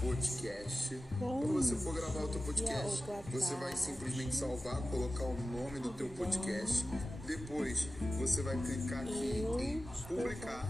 podcast. Quando você for gravar o teu podcast, você vai simplesmente salvar, colocar o nome do teu podcast. Depois você vai clicar aqui em publicar,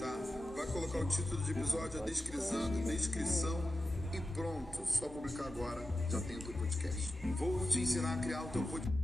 tá? Vai colocar o título do episódio, a descrição, descrição e pronto. Só publicar agora, já tem o teu podcast. Vou te ensinar a criar o teu podcast.